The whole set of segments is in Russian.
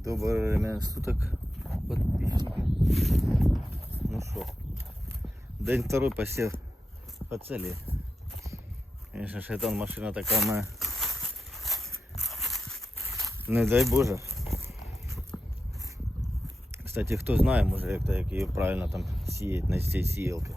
Доброе время суток, подписчики. Ну что, день второй посев по цели. Конечно, шайтан машина такая моя. Не дай Боже. Кстати, хто знає, може як, то, як її правильно там сіять на цій сіялки.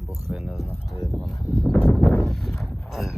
Бо хрен не знає, хто як вона. Так.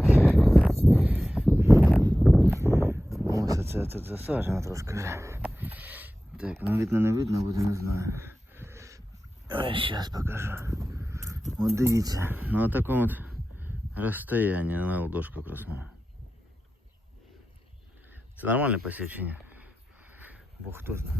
Ось оце тут засаджено трошки. Так, ну видно, не видно буде, не знаю. Ось зараз покажу. От дивіться, ну на такому от розстоянні на ладошку красну. Це нормальне посічення? Бо хто знає.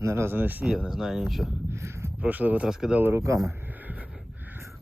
Ні разу не сіяв, не знаю нічого. Прошлий год розкидали руками.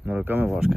Но руками важко.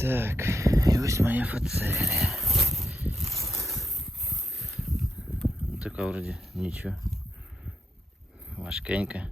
Так, і ось моя фацелія. Така вроді нічого. Важкенька.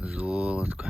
Золотко.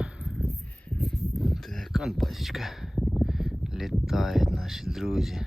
Так, он пасічка. Літають наші друзі.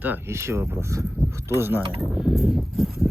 Так, і ще вопрос. Хто знає?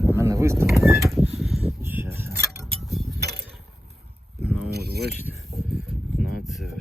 У мене виставка.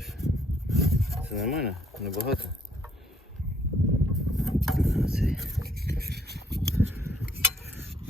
Ось. Це нормально? Небагато?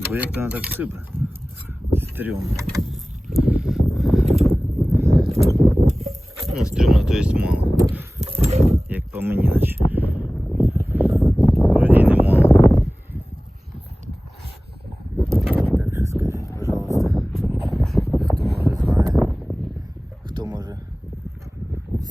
Бо як вона так сипе. Стрьомно. Ну, стрьомно, то есть мало. Як по мені наче. Вроде и немало. Так що скажіть, пожалуйста, хто може знає, хто може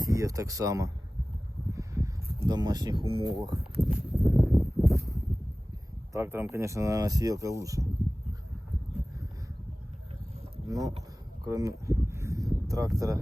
сіяв так само в домашніх умовах. Трактором, конечно, наверное, сіялка лучше. Ну, кроме трактора,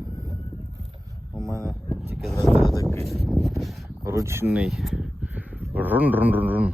у мене тільки трактор такий ручний. Рун-рун-рун-рун.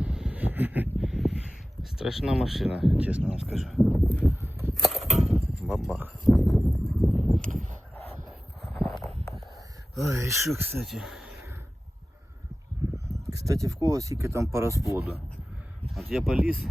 Страшна машина, чесно вам скажу. Бабах. Ой, і що, кстати. Кстати, в кого скільки там по розплоду. От я поліз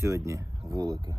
сьогодні волока.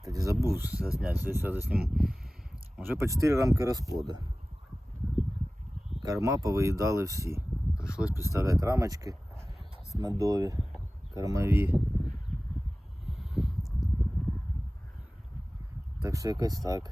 Кстати, забув засняти, все зараз засніму. Уже по 4 рамки розплода. Корма повиїдали всі. Пришлось підставляти рамочки з медові, кормові. Так що якось так.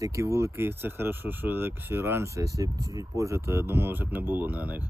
Такі вулики це хорошо, що так ще раніше, якщо б чуть позже, то я думаю вже б не було на них.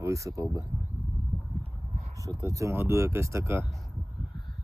Висипав би. Що то в цьому году якась така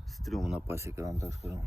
стрьомна пасіка, вам так скажу.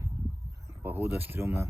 Погода стрьомна.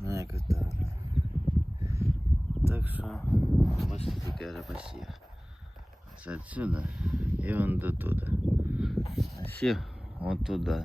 Ну якось так. Так що, бачите, таке вже посів. Це отсюда і вон до туди. А ще от туди.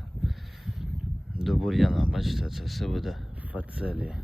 До бур'яна, бачите, це все буде фацелії.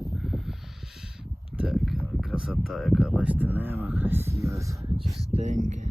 Так, красота яка, бачите, небо красиве, чистеньке,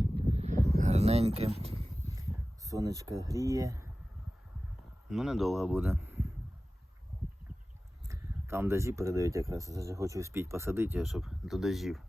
гарненьке. Сонечко гріє. Ну недовго буде. Там дожі передають якраз. Я хочу вспіть посадити, щоб до дождів,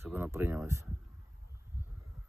щоб воно прийнялося.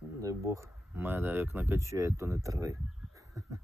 Ну, дай Бог, меда як накачує, то не три.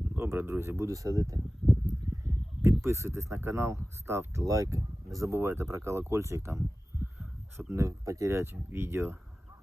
Добре, друзі, буду садити. Підписуйтесь на канал, ставте лайк, не забувайте про колокольчик там, щоб не потеряти відео,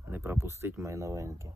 не пропустити мої новенькі.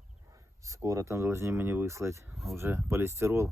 Скоро там должны мені вислати вже полістирол.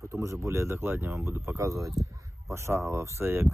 Потім уже більш докладно вам буду показувати пошагово все, як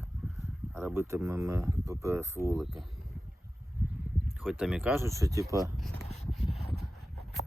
робитимемо ППС вулики. Хоч там і кажуть, що типа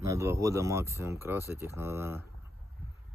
на два года максимум красить їх надо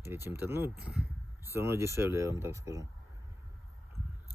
или чим-то. Ну, все равно дешевле, я вам так скажу.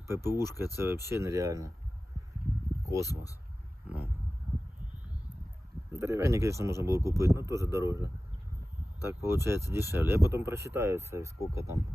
ППУшка це вообще нереально. Космос. Ну. Деревянні, конечно, можно было купить, но тоже дороже. Так получается дешевле. Я потом просчитаю сколько там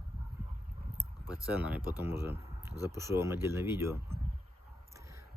по ценам, и потом уже запишу вам отдельное видео.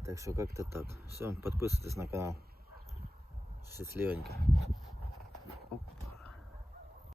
Так что как-то так. Все, подписывайтесь на канал. Счастливенько.